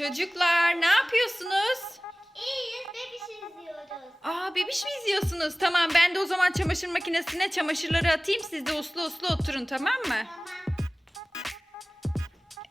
Çocuklar ne yapıyorsunuz? İyiyiz bebiş izliyoruz. Aa bebiş mi izliyorsunuz? Tamam ben de o zaman çamaşır makinesine çamaşırları atayım. Siz de uslu uslu oturun tamam mı? Tamam.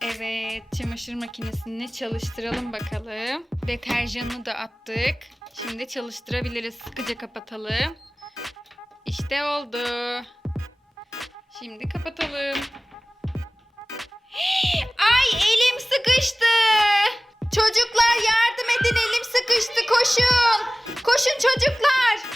Evet çamaşır makinesini çalıştıralım bakalım. Deterjanını da attık. Şimdi çalıştırabiliriz. Sıkıca kapatalım. İşte oldu. Şimdi kapatalım.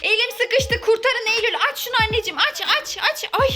Elim sıkıştı kurtarın Eylül. Aç şunu anneciğim aç aç aç. Ay.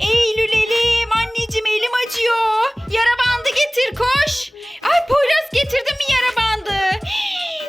Eylül elim anneciğim elim acıyor. Yara bandı getir koş. Ay Poyraz getirdin mi yara bandı?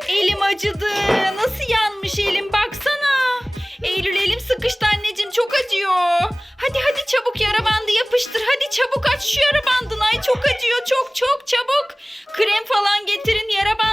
Elim acıdı. Nasıl yanmış elim baksana. Eylül elim sıkıştı anneciğim çok acıyor. Hadi hadi çabuk yara bandı yapıştır. Hadi çabuk aç şu yara bandını. Ay çok acıyor çok çok çabuk. Krem falan getirin yara bandı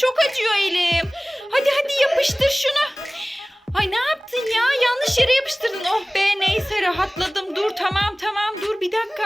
Çok acıyor elim. Hadi hadi yapıştır şunu. Ay ne yaptın ya? Yanlış yere yapıştırdın. Oh be neyse rahatladım. Dur tamam tamam dur bir dakika.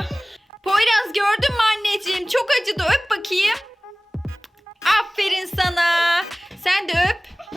Poyraz gördün mü anneciğim? Çok acıdı. Öp bakayım. Aferin sana. Sen de öp.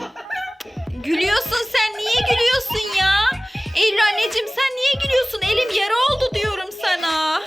Gülüyorsun sen. Niye gülüyorsun ya? Eylül anneciğim sen niye gülüyorsun? Elim yara oldu diyorum sana.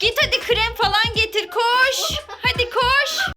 Git hadi krem falan getir koş.